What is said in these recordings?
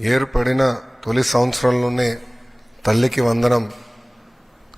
ఏర్పడిన తొలి సంవత్సరంలోనే తల్లికి వందనం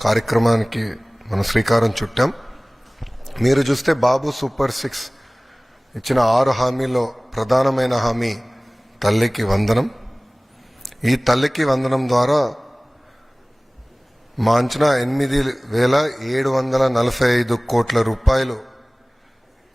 కార్యక్రమానికి మనం శ్రీకారం చుట్టాం. మీరు చూస్తే బాబు సూపర్ సిక్స్ ఇచ్చిన ఆరు హామీలో ప్రధానమైన హామీ తల్లికి వందనం. ఈ తల్లికి వందనం ద్వారా మా అంచనా ఎనిమిది వేల ఏడు వందల నలభై ఐదు కోట్ల రూపాయలు.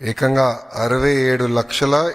ఏకంగా అరవై ఏడు లక్షల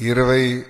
ఇరవై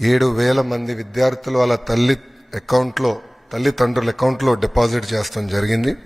ఏడు వేల మంది విద్యార్థులు వాళ్ళ తల్లి అకౌంట్లో తల్లిదండ్రుల అకౌంట్లో డిపాజిట్ చేస్తాం జరిగింది.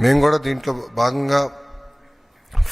మేము కూడా దీంట్లో భాగంగా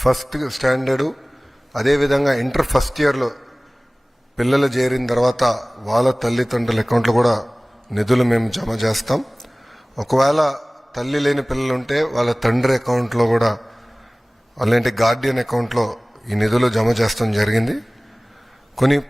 ఫస్ట్ స్టాండర్డు అదేవిధంగా ఇంటర్ ఫస్ట్ ఇయర్లో పిల్లలు చేరిన తర్వాత వాళ్ళ తల్లిదండ్రుల అకౌంట్లో కూడా నిధులు మేము జమ చేస్తాం. ఒకవేళ తల్లి లేని పిల్లలు ఉంటే వాళ్ళ తండ్రి అకౌంట్లో కూడా అలాంటి గార్డియన్ అకౌంట్లో ఈ నిధులు జమ చేస్తాం జరిగింది. కొన్ని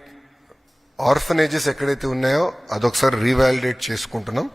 ఆర్ఫనేజెస్ ఎక్కడైతే ఉన్నాయో అదొకసారి రీవాలిడేట్ చేసుకుంటున్నాం.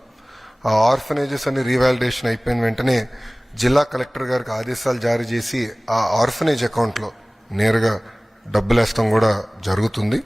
ఆ ఆర్ఫనేజెస్ అన్ని రీవాలిడేషన్ అయిపోయిన వెంటనే జిల్లా కలెక్టర్ గారికి ఆదేశాలు జారీ చేసి ఆ ఆర్ఫనేజ్ అకౌంట్లో నేరుగా డబ్బులు వేస్తాం కూడా జరుగుతుంది.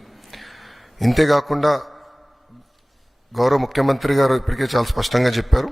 ఇంతేకాకుండా గౌరవ ముఖ్యమంత్రి గారు ఇప్పటికే చాలా స్పష్టంగా చెప్పారు.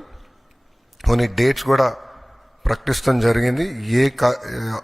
కొన్ని డేట్స్ కూడా ప్రకటిస్తాం జరిగింది. ఏ కా-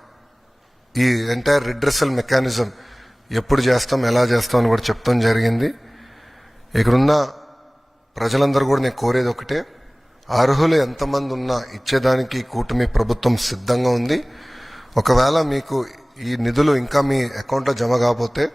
ఈ ఎంటైర్ రిడ్రెసల్ మెకానిజం ఎప్పుడు చేస్తాం ఎలా చేస్తాం అని కూడా చెప్తాం జరిగింది. ఇక్కడున్న ప్రజలందరూ కూడా నేను కోరేది ఒకటే అర్హులు ఎంతమంది ఉన్నా ఇచ్చేదానికి కూటమి ప్రభుత్వం సిద్ధంగా ఉంది. ఒకవేళ మీకు ఈ నిధులు ఇంకా మీ అకౌంట్లో జమ కాకపోతే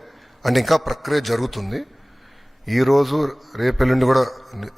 అంటే ఇంకా ప్రక్రియ జరుగుతుంది. ఈరోజు రేపు రేపెల్లుండి కూడా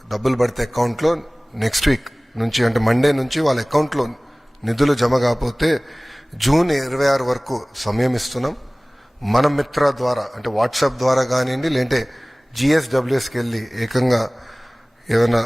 డబ్బులు పడితే అకౌంట్లో నెక్స్ట్ వీక్ నుంచి అంటే మండే నుంచి వాళ్ళ అకౌంట్లో నిధులు జమ కాకపోతే జూన్ ఇరవై ఆరు వరకు సమయం ఇస్తున్నాం. మన మిత్ర ద్వారా అంటే వాట్సాప్ ద్వారా కానివ్వండి లేదంటే జిఎస్డబ్ల్యూఎస్కి వెళ్ళి ఏకంగా ఏమైనా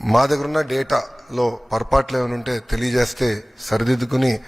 మా దగ్గర ఉన్న డేటాలో పొరపాట్లు ఏమైనా ఉంటే తెలియజేస్తే సరిదిద్దుకుని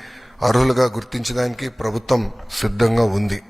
అర్హులుగా గుర్తించడానికి ప్రభుత్వం సిద్ధంగా ఉంది.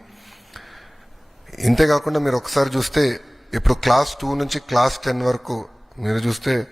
ఇంతేకాకుండా మీరు ఒకసారి చూస్తే ఇప్పుడు క్లాస్ టూ నుంచి క్లాస్ టెన్ వరకు మీరు చూస్తే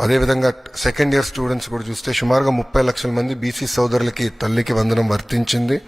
అదేవిధంగా సెకండ్ ఇయర్ స్టూడెంట్స్ కూడా చూస్తే సుమారుగా ముప్పై లక్షల మంది బీసీ సోదరులకి తల్లికి వందనం వర్తించింది.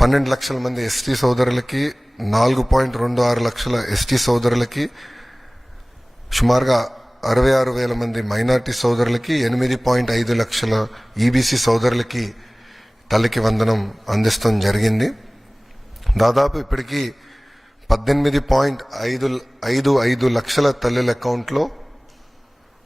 పన్నెండు లక్షల మంది ఎస్టీ సోదరులకి నాలుగు పాయింట్ రెండు ఆరు లక్షల ఎస్టీ సోదరులకి సుమారుగా అరవై ఆరు వేల మంది మైనార్టీ సోదరులకి ఎనిమిది పాయింట్ ఐదు లక్షల ఈబీసీ సోదరులకి తల్లికి వందనం అందిస్తాం జరిగింది. దాదాపు ఇప్పటికీ పద్దెనిమిది పాయింట్ ఐదు ఐదు ఐదు లక్షల తల్లుల అకౌంట్లో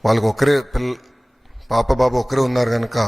వాళ్ళకి ఒకరే పిల్ల పాప బాబు ఒకరే ఉన్నారు కనుక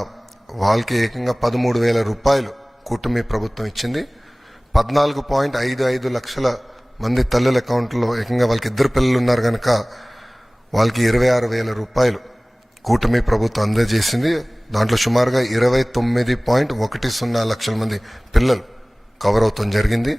వాళ్ళకి ఏకంగా పదమూడు వేల రూపాయలు కూటమి ప్రభుత్వం ఇచ్చింది. పద్నాలుగు పాయింట్ ఐదు ఐదు లక్షల మంది తల్లుల అకౌంట్లో ఏకంగా వాళ్ళకి ఇద్దరు పిల్లలు ఉన్నారు కనుక వాళ్ళకి ఇరవై ఆరు వేల రూపాయలు కూటమి ప్రభుత్వం అందజేసింది. దాంట్లో సుమారుగా ఇరవై తొమ్మిది పాయింట్ ఒకటి సున్నా లక్షల మంది పిల్లలు కవర్ అవుతాం జరిగింది.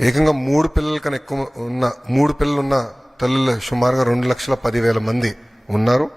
ఏకంగా మూడు పిల్లల కన్నా ఎక్కువ ఉన్న మూడు పిల్లలు ఉన్న తల్లులు సుమారుగా రెండు లక్షల పదివేల మంది ఉన్నారు.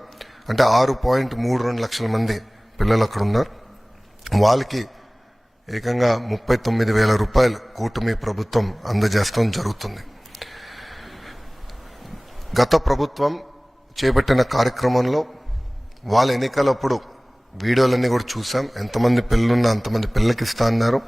అంటే ఆరు పాయింట్ మూడు రెండు లక్షల మంది పిల్లలు అక్కడ ఉన్నారు. వాళ్ళకి ఏకంగా ముప్పై తొమ్మిది వేల రూపాయలు కూటమి ప్రభుత్వం అందజేస్తాం జరుగుతుంది. గత ప్రభుత్వం చేపట్టిన కార్యక్రమంలో వాళ్ళ ఎన్నికలప్పుడు వీడియోలన్నీ కూడా చూసాం. ఎంతమంది పిల్లలున్నా అంతమంది పిల్లలకి ఇస్తా అన్నారు.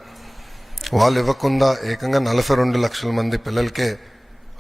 వాళ్ళు ఇవ్వకుండా ఏకంగా నలభై రెండు లక్షల మంది పిల్లలకే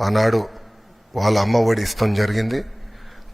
ఆనాడు వాళ్ళ అమ్మ ఒడి ఇస్తాం జరిగింది.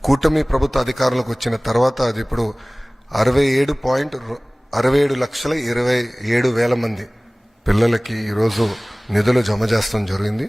కూటమి ప్రభుత్వ అధికారులకు వచ్చిన తర్వాత అది ఇప్పుడు అరవై ఏడు పాయింట్ అరవై ఏడు లక్షల ఇరవై ఏడు వేల మంది పిల్లలకి ఈరోజు నిధులు జమ చేస్తాం జరిగింది.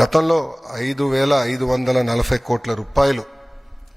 గతంలో ఐదు వేల ఐదు వందల నలభై కోట్ల రూపాయలు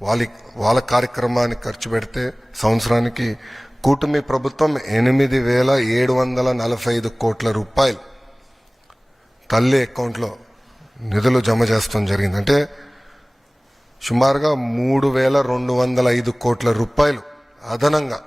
వాళ్ళ వాళ్ళ కార్యక్రమానికి ఖర్చు పెడితే సంవత్సరానికి కూటమి ప్రభుత్వం ఎనిమిది వేల ఏడు వందల నలభై ఐదు కోట్ల రూపాయలు తల్లి అకౌంట్లో నిధులు జమ చేస్తాం జరిగింది. అంటే సుమారుగా మూడు వేల రెండు వందల ఐదు కోట్ల రూపాయలు అదనంగా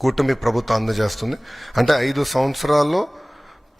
కూటమి ప్రభుత్వం అందజేస్తుంది. అంటే ఐదు సంవత్సరాల్లో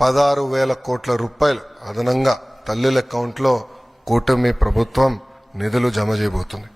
పదహారు వేల కోట్ల రూపాయలు అదనంగా తల్లుల అకౌంట్లో కూటమి ప్రభుత్వం నిధులు జమ చేయబోతుంది.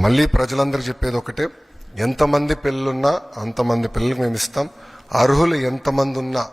మళ్ళీ ప్రజలందరూ చెప్పేది ఒకటే ఎంతమంది పిల్లలున్నా అంతమంది పిల్లలకు మేము ఇస్తాం. అర్హులు ఎంతమంది ఉన్నా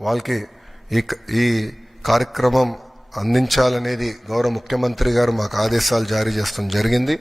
వాళ్ళకి ఈ ఈ కార్యక్రమం అందించాలనేది గౌరవ ముఖ్యమంత్రి గారు మాకు ఆదేశాలు జారీ చేస్తాం జరిగింది.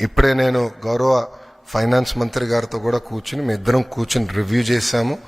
ఇప్పుడే నేను గౌరవ ఫైనాన్స్ మంత్రి గారితో కూడా కూర్చుని మీ ఇద్దరం కూర్చుని రివ్యూ చేశాము.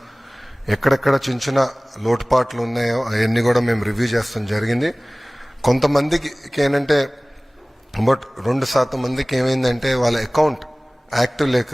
ఎక్కడెక్కడ చిన్న చిన్న లోటుపాట్లు ఉన్నాయో అవన్నీ కూడా మేము రివ్యూ చేస్తాం జరిగింది. కొంతమందికి ఏంటంటే బట్ రెండు శాతం మందికి ఏమైందంటే వాళ్ళ అకౌంట్ యాక్టివ్ లేక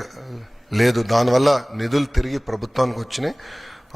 లేదు. దానివల్ల నిధులు తిరిగి ప్రభుత్వానికి వచ్చినాయి.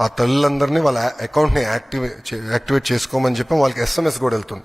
ఆ తల్లులందరినీ వాళ్ళ అకౌంట్ని యాక్టివేట్ యాక్టివేట్ చేసుకోమని చెప్పి వాళ్ళకి ఎస్ఎంఎస్ కూడా వెళ్తుంది.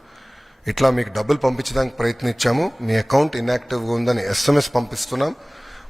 ఇట్లా మీకు డబ్బులు పంపించడానికి ప్రయత్నించాము. మీ అకౌంట్ ఇన్యాక్టివ్గా ఉందని ఎస్ఎంఎస్ పంపిస్తున్నాం.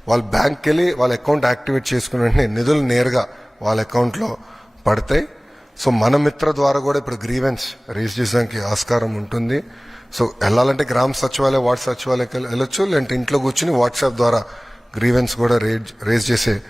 వాళ్ళ బ్యాంక్కి వెళ్ళి వాళ్ళ అకౌంట్ యాక్టివేట్ చేసుకున్న వెంటనే నిధులు నేరుగా వాళ్ళ అకౌంట్లో పడతాయి. సో మన మిత్ర ద్వారా కూడా ఇప్పుడు గ్రీవెన్స్ రేజ్ చేయడానికి ఆస్కారం ఉంటుంది. సో వెళ్ళాలంటే గ్రామ సచివాలయం వార్డ్ సచివాలయకి వెళ్ళొచ్చు లేదంటే ఇంట్లో కూర్చుని వాట్సాప్ ద్వారా గ్రీవెన్స్ కూడా రేజ్ రేజ్ చేసే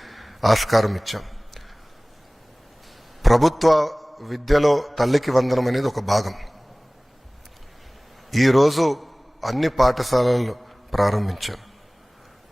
ఆస్కారం ఇచ్చాం. ప్రభుత్వ విద్యలో తల్లికి వందనం అనేది ఒక భాగం. ఈరోజు అన్ని పాఠశాలలు ప్రారంభించారు.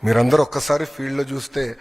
మీరందరూ ఒక్కసారి ఫీల్డ్లో చూస్తే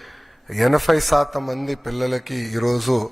ఎనభై శాతం మంది పిల్లలకి ఈరోజు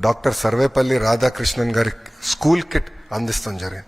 డాక్టర్ సర్వేపల్లి రాధాకృష్ణన్ గారి స్కూల్ కిట్ అందిస్తాం జరిగింది.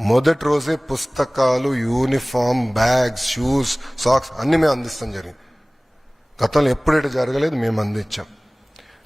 మొదటి రోజే పుస్తకాలు యూనిఫామ్ బ్యాగ్స్ షూస్ సాక్స్ అన్నీ మేము అందిస్తాం జరిగింది. గతంలో ఎప్పుడైతే జరగలేదు మేము అందించాం.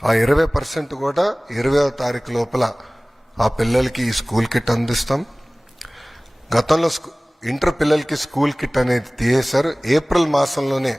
ఆ ఇరవై పర్సెంట్ కూడా ఇరవై తారీఖు లోపల ఆ పిల్లలకి ఈ స్కూల్ కిట్ అందిస్తాం. గతంలో స్కూ- ఇంటర్ పిల్లలకి స్కూల్ కిట్ అనేది తీసేశారు ఏప్రిల్ మాసంలోనే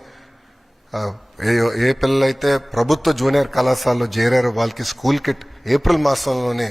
ఏ ఏ పిల్లలైతే ప్రభుత్వ జూనియర్ కళాశాలలో చేరారో వాళ్ళకి స్కూల్ కిట్ ఏప్రిల్ మాసంలోనే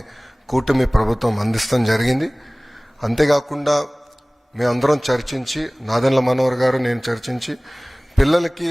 కూటమి ప్రభుత్వం అందిస్తాం జరిగింది. అంతేకాకుండా మేమందరం చర్చించి నాదెండ్ల మనోహర్ గారు నేను చర్చించి పిల్లలకి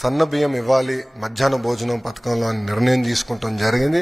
సన్న బియ్యం ఇవ్వాలి మధ్యాహ్న భోజనం పథకంలో అని నిర్ణయం తీసుకుంటాం జరిగింది.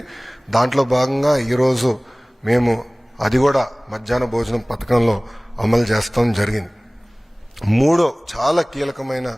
దాంట్లో భాగంగా ఈరోజు మేము అది కూడా మధ్యాహ్న భోజనం పథకంలో అమలు చేస్తాం జరిగింది. మూడో చాలా కీలకమైన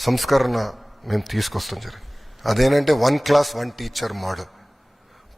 సంస్కరణ మేము తీసుకొస్తాం జరిగింది. అదేనంటే one class one teacher model.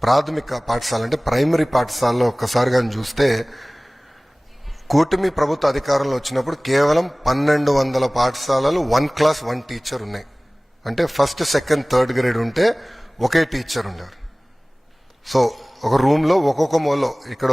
ప్రాథమిక పాఠశాల అంటే ప్రైమరీ పాఠశాలలో ఒక్కసారి కానీ చూస్తే కూటమి ప్రభుత్వ అధికారంలో వచ్చినప్పుడు కేవలం పన్నెండు వందల పాఠశాలలు వన్ క్లాస్ వన్ టీచర్ ఉన్నాయి. అంటే ఫస్ట్ సెకండ్ థర్డ్ గ్రేడ్ ఉంటే ఒకే టీచర్ ఉండేవారు. సో ఒక రూమ్లో ఒక్కొక్క మూలలో. ఇక్కడ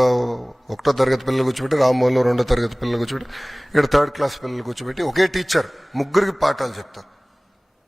ఒకటో తరగతి పిల్లలు కూర్చోబెట్టి రామ్మోల్లో రెండో తరగతి పిల్లలు కూర్చోబెట్టి ఇక్కడ థర్డ్ క్లాస్ పిల్లలు కూర్చోబెట్టి ఒకే టీచర్ ముగ్గురికి పాఠాలు చెప్తారు.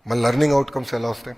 మన లెర్నింగ్ అవుట్కమ్స్ ఎలా వస్తాయి?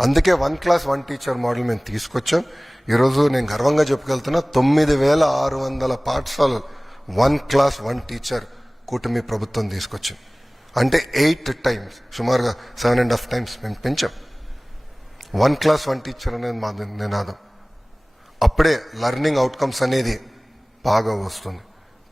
అందుకే one class one teacher model మేము తీసుకొచ్చాం. ఈరోజు నేను గర్వంగా చెప్పగలుగుతున్నా తొమ్మిది వేల ఆరు వందల పాఠశాలలు వన్ క్లాస్ వన్ టీచర్ కూటమి ప్రభుత్వం తీసుకొచ్చింది. అంటే ఎయిట్ టైమ్స్ సుమారుగా సెవెన్ అండ్ హాఫ్ టైమ్స్ మేము పెంచాం. వన్ క్లాస్ వన్ టీచర్ అనేది మా నినాదం. అప్పుడే లర్నింగ్ అవుట్కమ్స్ అనేది బాగా వస్తుంది.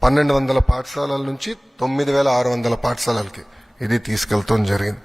పన్నెండు వందల పాఠశాలల నుంచి తొమ్మిది వేల ఆరు వందల పాఠశాలలకి ఇది తీసుకెళ్తాం జరిగింది.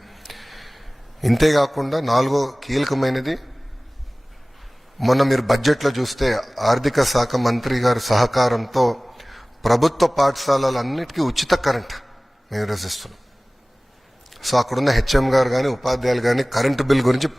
ఇంతేకాకుండా నాలుగో కీలకమైనది మొన్న మీరు బడ్జెట్లో చూస్తే ఆర్థిక శాఖ మంత్రి గారి సహకారంతో ప్రభుత్వ పాఠశాలలన్నిటికీ ఉచిత కరెంట్ మేము రసిస్తున్నాం. సో అక్కడున్న హెచ్ఎం గారు కానీ ఉపాధ్యాయులు కానీ కరెంటు బిల్ గురించి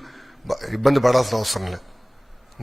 ఇబ్బంది పడాల్సిన అవసరం లేదు.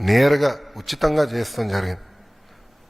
నేరుగా ఉచితంగా చేస్తాం జరిగింది.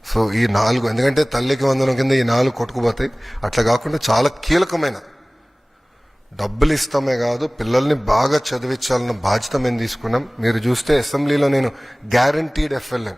సో ఈ నాలుగు ఎందుకంటే తల్లికి వందనం కింద ఈ నాలుగు కొట్టుకుపోతాయి. అట్లా కాకుండా చాలా కీలకమైన డబ్బులు ఇస్తామే కాదు పిల్లల్ని బాగా చదివించాలన్న బాధ్యత మేము తీసుకున్నాం. మీరు చూస్తే అసెంబ్లీలో నేను గ్యారంటీడ్ ఎఫ్ఎల్ఎం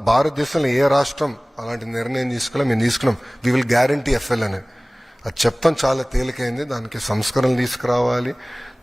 భారతదేశంలో ఏ రాష్ట్రం అలాంటి నిర్ణయం తీసుకోలే మేము తీసుకున్నాం. వి విల్ గ్యారంటీ ఎఫ్ఎల్ అది చెప్తాం చాలా తేలికైంది. దానికి సంస్కరణలు తీసుకురావాలి.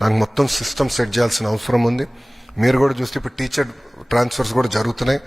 దానికి మొత్తం సిస్టమ్ సెట్ చేయాల్సిన అవసరం ఉంది. మీరు కూడా చూస్తే ఇప్పుడు టీచర్ ట్రాన్స్ఫర్స్ కూడా జరుగుతున్నాయి.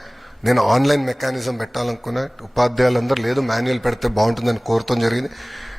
నేను ఆన్లైన్ మెకానిజం పెట్టాలనుకున్నా ఉపాధ్యాయులందరూ లేదు మాన్యువల్ పెడితే బాగుంటుందని కోరుతాం జరిగింది.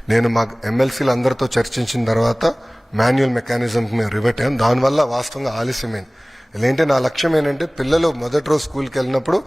నేను మా ఎమ్మెల్సీలు అందరితో చర్చించిన తర్వాత మాన్యువల్ మెకానిజంకి మేము రివర్ట్ అయ్యాం దానివల్ల వాస్తవంగా ఆలస్యమైంది. ఏంటంటే నా లక్ష్యం ఏంటంటే పిల్లలు మొదటి రోజు స్కూల్కి వెళ్ళినప్పుడు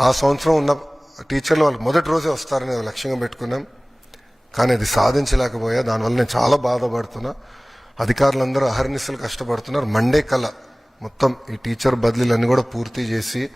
ఆ సంవత్సరం ఉన్న టీచర్లు వాళ్ళు మొదటి రోజే వస్తారని లక్ష్యంగా పెట్టుకున్నాం. కానీ అది సాధించలేకపోయా. దానివల్ల నేను చాలా బాధపడుతున్నా. అధికారులందరూ అహర్నిశలు కష్టపడుతున్నారు. మండే కల మొత్తం ఈ టీచర్ బదిలీలన్నీ కూడా పూర్తి చేసి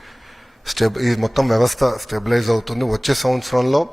స్టెబ్ ఈ మొత్తం వ్యవస్థ స్టెబిలైజ్ అవుతుంది. వచ్చే సంవత్సరంలో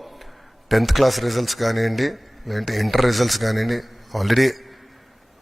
టెన్త్ క్లాస్ రిజల్ట్స్ కానివ్వండి లేదంటే ఇంటర్ రిజల్ట్స్ కానివ్వండి ఆల్రెడీ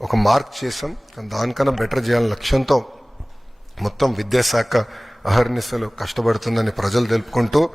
ఒక మార్క్ చేసాం దానికన్నా బెటర్ చేయాలని లక్ష్యంతో మొత్తం విద్యాశాఖ అహర్నిశలు కష్టపడుతుందని ప్రజలు తెలుపుకుంటూ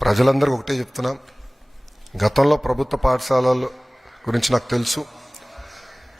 ప్రజలందరికీ ఒకటే చెప్తున్నాం. గతంలో ప్రభుత్వ పాఠశాలలు గురించి నాకు తెలుసు.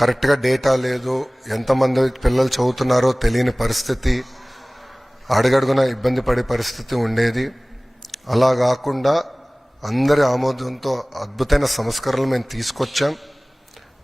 కరెక్ట్గా డేటా లేదు ఎంతమంది పిల్లలు చదువుతున్నారో తెలియని పరిస్థితి అడుగడుగున ఇబ్బంది పడే పరిస్థితి ఉండేది. అలా కాకుండా అందరి ఆమోదంతో అద్భుతమైన సంస్కరణలు మేము తీసుకొచ్చాం.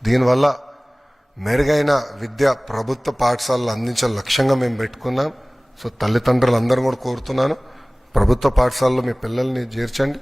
దీనివల్ల మెరుగైన విద్య ప్రభుత్వ పాఠశాలలు అందించే లక్ష్యంగా మేము పెట్టుకున్నాం. సో తల్లిదండ్రులు అందరూ కూడా కోరుతున్నాను ప్రభుత్వ పాఠశాలలో మీ పిల్లల్ని చేర్చండి.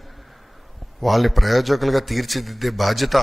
వాళ్ళని ప్రయోజకులుగా తీర్చిదిద్దే బాధ్యత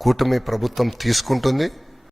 కూటమి ప్రభుత్వం తీసుకుంటుంది.